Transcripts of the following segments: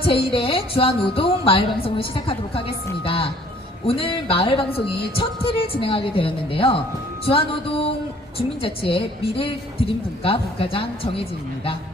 제1회 주안우동 마을방송을 시작하도록 하겠습니다. 오늘 마을방송이 첫 회를 진행하게 되었는데요. 주안우동 주민자치의 미래 드림 분과 분과장 정혜진입니다.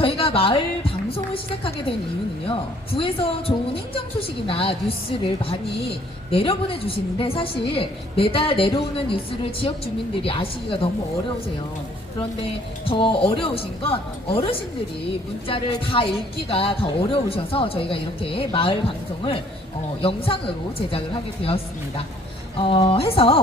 저희가 마을 방송을 시작하게 된 이유는요. 구에서 좋은 행정 소식이나 뉴스를 많이 내려보내 주시는데 사실 매달 내려오는 뉴스를 지역 주민들이 아시기가 너무 어려우세요. 그런데 더 어려우신 건 어르신들이 문자를 다 읽기가 더 어려우셔서 저희가 이렇게 마을 방송을 어, 영상으로 제작을 하게 되었습니다. 어, 해서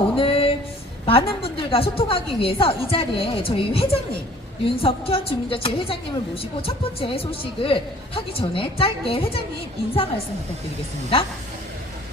오늘 많은 분들과 소통하기 위해서 이 자리에 저희 회장님 윤석현 주민자치 회장님을 모시고 첫 번째 소식을 하기 전에 짧게 회장님 인사 말씀 부탁드리겠습니다.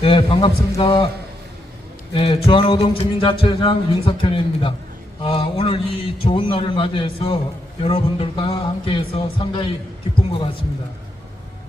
네, 반갑습니다. 네, 주안호동 주민자치회장 윤석현입니다. 아, 오늘 이 좋은 날을 맞이해서 여러분들과 함께해서 상당히 기쁜 것 같습니다.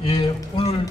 예, 오늘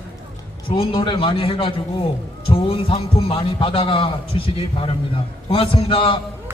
좋은 노래 많이 해가지고 좋은 상품 많이 받아가 주시기 바랍니다. 고맙습니다.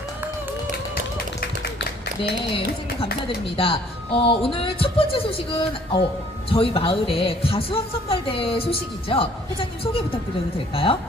네, 회장님 감사드립니다. 어, 오늘 첫 번째 소식은 어, 저희 마을의 가수왕 선발대 소식이죠. 회장님 소개 부탁드려도 될까요?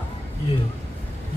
예.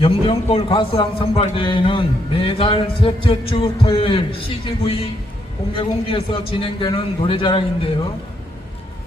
염정골 가수왕 선발대회는 매달 셋째 주 토요일 CGV 공개공지에서 진행되는 노래자랑인데요.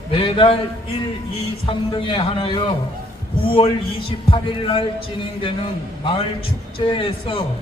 매달 1, 2, 3등에 한하여 9월 28일 날 진행되는 마을 축제에서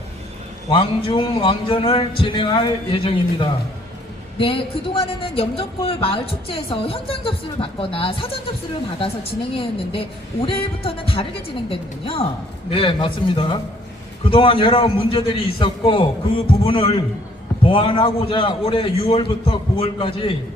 왕중 왕전을 진행할 예정입니다. 네, 그동안에는 염정골 마을 축제에서 현장 접수를 받거나 사전 접수를 받아서 진행해왔는데 올해부터는 다르게 진행되는군요. 네, 맞습니다. 그동안 여러 문제들이 있었고 그 부분을 보완하고자 올해 6월부터 9월까지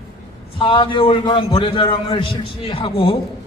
4개월간 노래자랑을 실시하고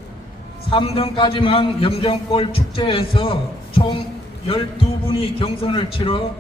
3등까지만 염정골 축제에서 총 12분이 경선을 치러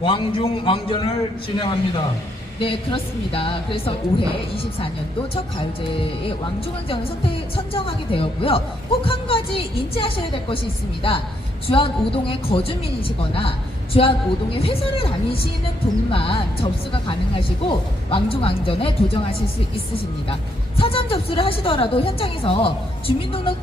왕중 왕전을 진행합니다. 네, 그렇습니다. 그래서 올해 24년도 첫 가요제의 왕중왕전을 선택, 선정하게 되었고요. 꼭 한 가지 인지하셔야 될 것이 있습니다. 주안 오동의 거주민이시거나 주안 오동의 회사를 다니시는 분만 접수가 가능하시고 왕중왕전에 도전하실 수 있으십니다. 사전 접수를 하시더라도 현장에서 주민등록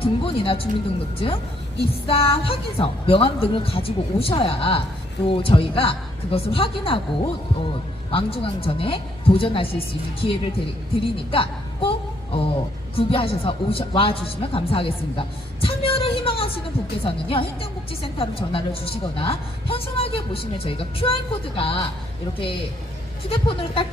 등본이나 주민등록증, 입사 확인서, 명함 등을 가지고 오셔야 또 저희가 그것을 확인하고 어, 왕중왕전에 도전하실 수 있는 기회를 드리, 드리니까 꼭 어, 구비하셔서 오셔, 와주시면 감사하겠습니다. 참여를 희망하시는 분께서는요, 행정복지센터로 전화를 주시거나 현수막에 보시면 저희가 QR코드가 이렇게 휴대폰으로 딱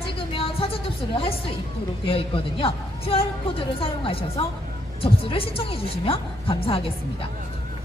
찍으면 사전 접수를 할 수 있도록 되어 있거든요. QR코드를 사용하셔서 접수를 신청해 주시면 감사하겠습니다.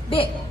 네.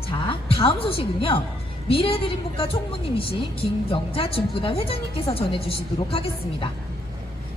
자, 다음 소식은요. 미래드림국가 총무님이신 김경자 중구단 회장님께서 전해주시도록 하겠습니다.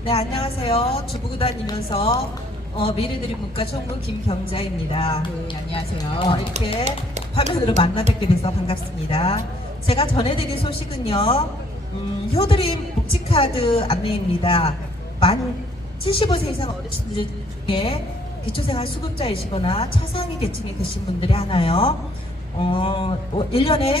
네, 안녕하세요. 주부구단이면서 어, 미래드림 문과 총무 김경자입니다. 네, 안녕하세요. 어, 이렇게 화면으로 만나 뵙게 돼서 반갑습니다. 제가 전해드릴 소식은요, 음, 효드림 복지카드 안내입니다. 만 75세 이상 어르신들 중에 기초생활 수급자이시거나 차상위 계층에 계신 분들이 하나요. 어, 1년에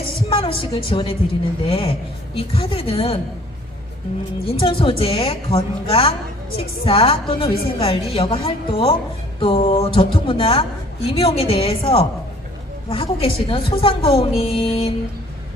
10만 원씩을 지원해 드리는데, 이 카드는 음, 인천 소재, 건강, 식사 또는 위생관리, 여가 활동, 또 전통문화, 임용에 대해서 하고 계시는 소상공인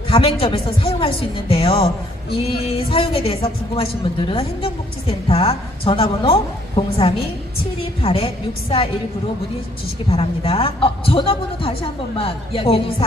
가맹점에서 사용할 수 있는데요. 이 사용에 대해서 궁금하신 분들은 행정복지센터 전화번호 032-728-6419로 문의 주시기 바랍니다. 어, 전화번호 다시 한 번만 이야기해 주세요.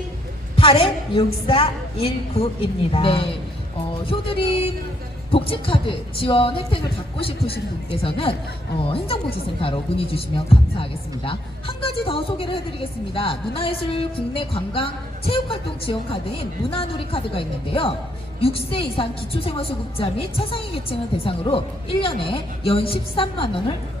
032-728-6419입니다. 네, 어, 효드림 복지카드 지원 혜택을 받고 싶으신 분께서는 어, 행정복지센터로 문의 주시면 감사하겠습니다. 한 가지 더 소개를 해드리겠습니다. 문화예술 국내 관광 체육활동 지원 카드인 문화누리 카드가 있는데요. 6세 이상 기초생활수급자 및 차상위 계층을 대상으로 1년에 연 13만 원을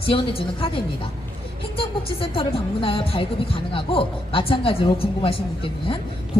지원해주는 카드입니다. 행정복지센터를 방문하여 발급이 가능하고 마찬가지로 궁금하신 분께는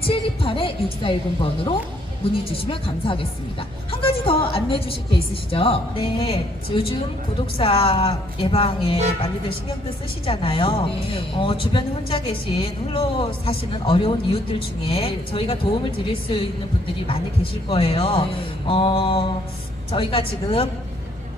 032-728-6410번으로 문의 주시면 감사하겠습니다. 한 가지 더 안내해 주실 게 있으시죠? 네, 요즘 고독사 예방에 많이들 신경들 쓰시잖아요. 네. 어, 주변에 혼자 계신 홀로 사시는 어려운 이웃들 중에 저희가 도움을 드릴 수 있는 분들이 많이 계실 거예요. 네. 어, 저희가 지금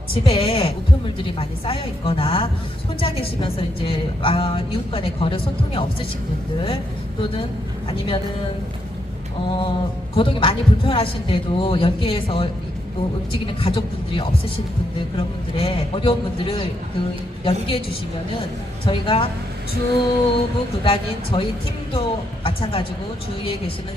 집에 우편물들이 많이 쌓여 있거나 혼자 계시면서 이제 아, 이웃 간의 거래 소통이 없으신 분들 또는 아니면은 어, 거동이 많이 불편하신데도 연계해서 뭐 움직이는 가족분들이 없으신 분들 그런 분들의 어려운 분들을 그 연계해 주시면은 저희가 주부 구단인 저희 팀도 마찬가지고 주위에 계시는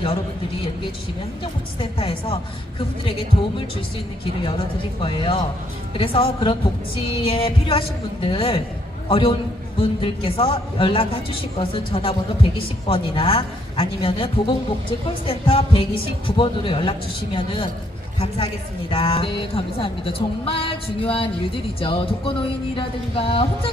여러분들이 연계해 주시면 행정복지센터에서 그분들에게 도움을 줄 수 있는 길을 열어드릴 거예요. 그래서 그런 복지에 필요하신 분들 어려운 분들께서 연락해 주실 것은 전화번호 120번이나 아니면은 보건복지 콜센터 129번으로 연락 주시면은 감사하겠습니다. 네, 감사합니다. 정말 중요한 일들이죠. 독거노인이라든가 혼자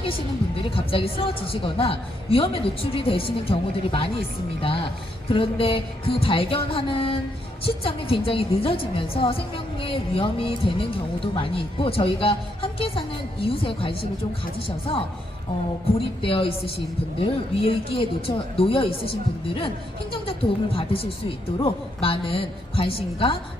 계시는 분들이 갑자기 쓰러지시거나 위험에 노출이 되시는 경우들이 많이 있습니다. 그런데 그 발견하는 시점이 굉장히 늦어지면서 생명의 위험이 되는 경우도 많이 있고 저희가 함께 사는 이웃에 관심을 좀 가지셔서 어, 고립되어 있으신 분들, 위기에 놓쳐, 놓여 있으신 분들은 행정적 도움을 받으실 수 있도록 많은 관심과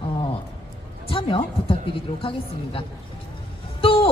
어, 참여 부탁드리도록 하겠습니다.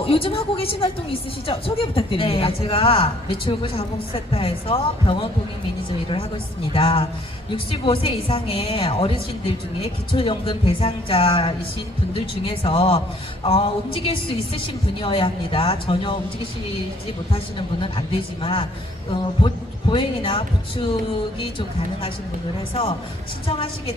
또 요즘 하고 계신 활동이 있으시죠? 소개 부탁드립니다. 네, 제가 매출구 자본센터에서 병원 공익 매니저 일을 하고 있습니다. 65세 이상의 어르신들 중에 기초연금 대상자이신 분들 중에서 어, 움직일 수 있으신 분이어야 합니다. 전혀 움직이시지 못하시는 분은 안 되지만 어, 보, 보행이나 부축이 좀 가능하신 분을 해서 신청하시게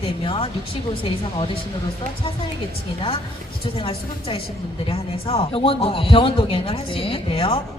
되면 65세 이상 어르신으로서 차사회 계층이나 기초생활 수급자이신 분들에 한해서 병원 동행. 어, 병원 동행을 할 수 네. 있는데요.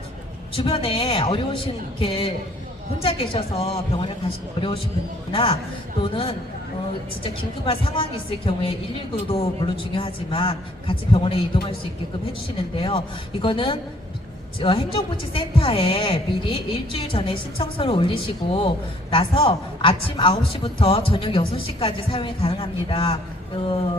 주변에 어려우신 이렇게 혼자 계셔서 병원을 가시기 어려우신 분이나 또는 어, 진짜 긴급한 상황이 있을 경우에 119도 물론 중요하지만 같이 병원에 이동할 수 있게끔 해주시는데요. 이거는 저 행정복지센터에 미리 일주일 전에 신청서를 올리시고 나서 아침 9시부터 저녁 6시까지 사용이 가능합니다. 그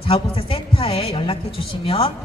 자원봉사센터에 연락해 주시면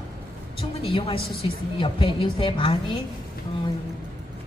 충분히 이용하실 수 있으니 옆에 이웃에 많이 음,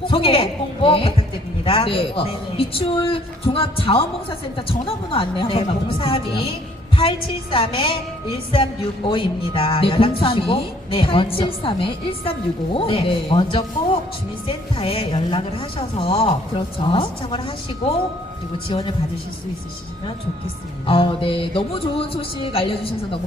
소개 홍보 네. 부탁드립니다. 네. 어, 네네. 미출 종합 자원봉사센터 전화번호 안내 한 네, 번만. 032 873에 1365입니다. 네, 연락 032 주시고 네, 먼저 873에 1365. 네, 먼저 꼭 주민센터에 연락을 하셔서 그렇죠. 어, 신청을 하시고 그리고 지원을 받으실 수 있으시면 좋겠습니다. 어, 네. 너무 좋은 소식 알려주셔서 너무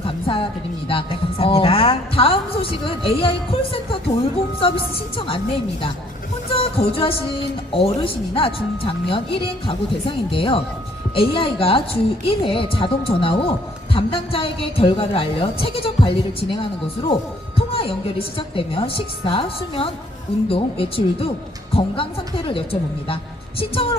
감사드립니다. 네, 감사합니다. 어, 다음 소식은 AI 콜센터 돌봄 서비스 신청 안내입니다. 혼자 거주하신 어르신이나 중장년 1인 가구 대상인데요. AI가 주 1회 자동 전화 후 담당자에게 결과를 알려 체계적 관리를 진행하는 것으로 통화 연결이 시작되면 식사, 수면, 운동, 외출 등 건강 상태를 여쭤봅니다. 신청을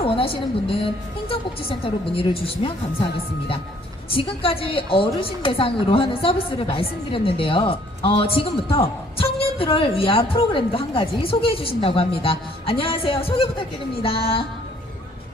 원하시는 분은 행정복지센터로 문의를 주시면 감사하겠습니다. 지금까지 어르신 대상으로 하는 서비스를 말씀드렸는데요. 어, 지금부터 청년들을 위한 프로그램도 한 가지 소개해 주신다고 합니다. 안녕하세요. 소개 부탁드립니다.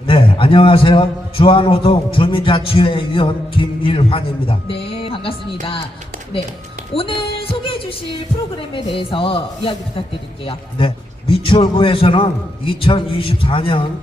네, 안녕하세요. 주안호동 주민자치회 위원 김일환입니다. 네, 반갑습니다. 네. 오늘 소개해 주실 프로그램에 대해서 이야기 부탁드릴게요. 네, 미추홀구에서는 2024년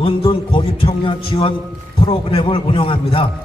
은둔 고립 청년 지원 프로그램을 운영합니다.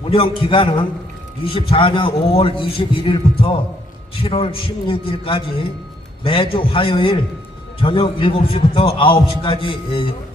운영 기간은 24년 5월 21일부터 7월 16일까지 매주 화요일 저녁 7시부터 9시까지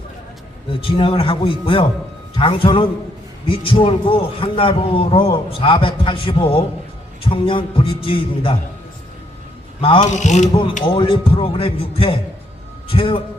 진행을 하고 있고요. 장소는 미추홀구 한나루로 485 청년 브릿지입니다. 마음 돌봄 어울림 프로그램 6회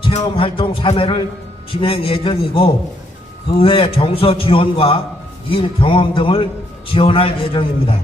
체험 활동 3회를 진행 예정이고 그 외 정서 지원과 일 경험 등을 지원할 예정입니다.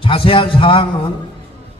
자세한 사항은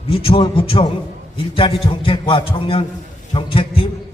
미추홀구청 일자리 정책과 청년 정책팀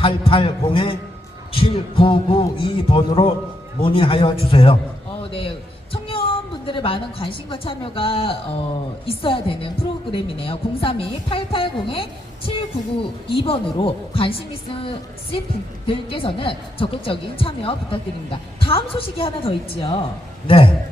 032-880-7992번으로 문의하여 주세요. 어, 네. 청년분들의 많은 관심과 참여가 어, 있어야 되는 프로그램이네요. 032-880-7992번으로 관심 있으신 분들께서는 적극적인 참여 부탁드립니다. 다음 소식이 하나 더 있죠. 네.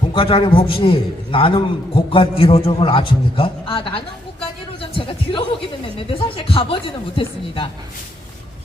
본과장님 혹시 나눔 곳간 1호점을 아십니까? 아, 나눔 곳간 1호점 제가 들어보기는 했는데 사실 가보지는 못했습니다.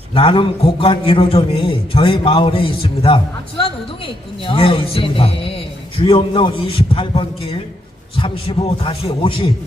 나눔 곳간 1호점이 저희 마을에 있습니다. 아, 주안 오동에 있군요. 예, 있습니다. 네네. 주염로 28번 길 35-50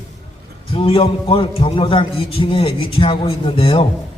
주염골 경로당 2층에 위치하고 있는데요.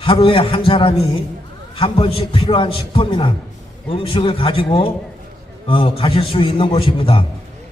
하루에 한 사람이 한 번씩 필요한 식품이나 음식을 가지고 어, 가실 수 있는 곳입니다.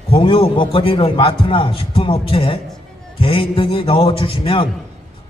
공유 먹거리를 마트나 식품업체, 개인 등이 넣어주시면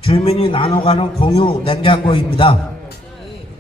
주민이 나눠가는 공유 냉장고입니다.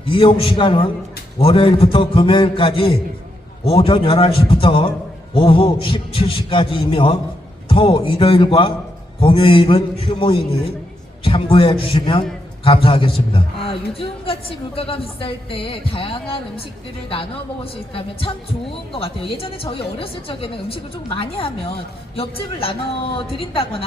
이용 시간은 월요일부터 금요일까지 오전 11시부터 오후 17시까지이며 토 일요일과 공휴일은 휴무이니 참고해 주시면 감사하겠습니다. 아, 요즘같이 물가가 비쌀 때 다양한 음식들을 나눠 먹을 수 있다면 참 좋은 것 같아요. 예전에 저희 어렸을 적에는 음식을 좀 많이 하면 옆집을 나눠 드린다거나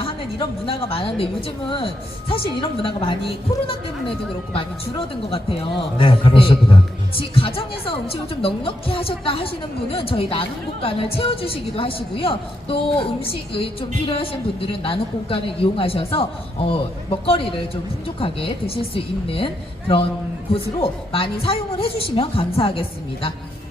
하는 이런 문화가 많았는데 요즘은 사실 이런 문화가 많이 코로나 때문에도 그렇고 많이 줄어든 것 같아요. 네, 그렇습니다. 네. 지 가정에서 음식을 좀 넉넉히 하셨다 하시는 분은 저희 나눔 공간을 채워주시기도 하시고요. 또 음식이 좀 필요하신 분들은 나눔 공간을 이용하셔서 어, 먹거리를 좀 풍족하게 드실 수 있는 그런 곳으로 많이 사용을 해주시면 감사하겠습니다.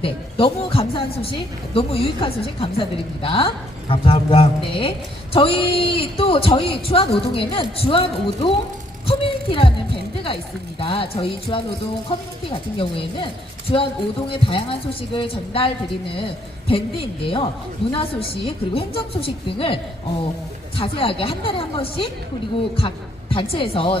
네, 너무 감사한 소식, 너무 유익한 소식 감사드립니다. 감사합니다. 네. 저희 또 저희 주안오동에는 주안오동 커뮤니티라는 밴드가 있습니다. 저희 주안오동 커뮤니티 같은 경우에는 주안오동의 다양한 소식을 전달드리는 밴드인데요. 문화 소식 그리고 행정 소식 등을 어, 자세하게 한 달에 한 번씩 그리고 각 단체에서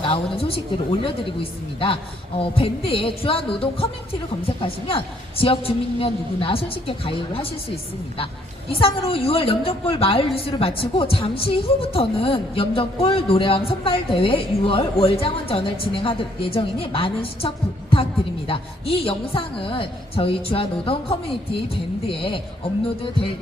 나오는 소식들을 올려드리고 있습니다. 어, 밴드에 주안노동 커뮤니티를 검색하시면 지역 주민이면 누구나 손쉽게 가입을 하실 수 있습니다. 이상으로 6월 염전골 마을 뉴스를 마치고 잠시 후부터는 염전골 노래왕 선발대회 6월 월장원전을 진행할 예정이니 많은 시청 부탁드립니다. 이 영상은 저희 주안노동 커뮤니티 밴드에 업로드 될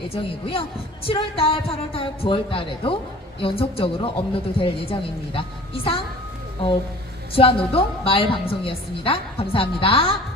예정이고요. 7월달, 8월달, 9월달에도 연속적으로 업로드 될 예정입니다. 이상 어, 주안노동 마을 방송이었습니다. 감사합니다.